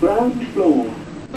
Ground floor.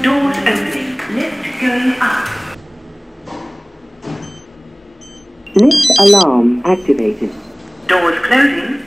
Doors opening. Lift going up. Lift alarm activated. Doors closing.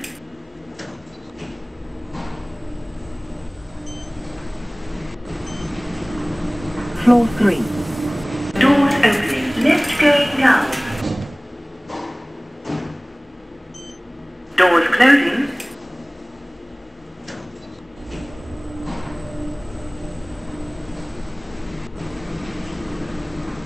Floor 3. Doors opening. Lift going down. Doors closing.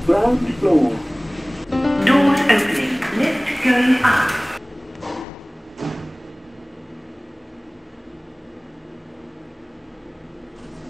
Ground floor. Doors opening. Lift going up.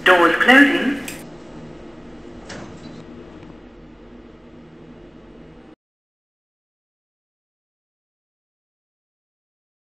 Doors closing.